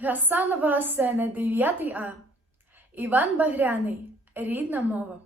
Гасанова Осена, 9 А. Іван Багряний. Рідна мова.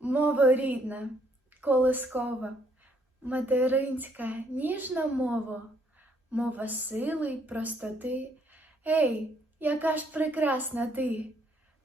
Мова рідна, колискова, материнська, ніжна мова, мова сили й простоти. Ей, яка ж прекрасна ти!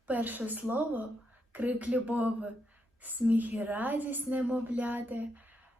Перше слово крик любови, сміх і радість немовляти,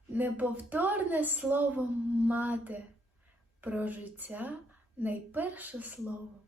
неповторне слово мати, про життя найперше слово.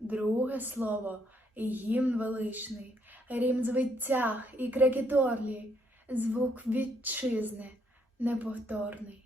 Друге слово гімн величний, рім звиттях і крекіторлі, звук вітчизни неповторний,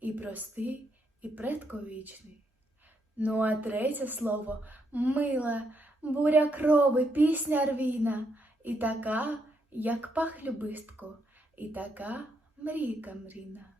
і простий, і предковічний. Ну, а третє слово мила, буря крови, пісня рвіна, і така, як пах любистко, і така мрійка мріна.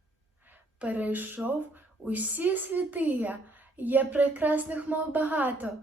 Перейшов усі світи я, є прекрасних мов багато,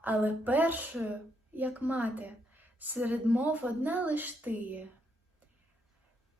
але першою, як мати, серед мов одна лиш ти є.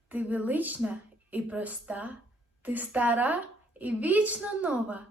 Ти велична і проста, ти стара і вічно нова,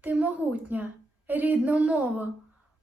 ти могутня, рідна мова,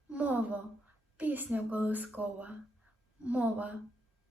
мова, пісня колискова, мова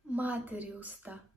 матері уста.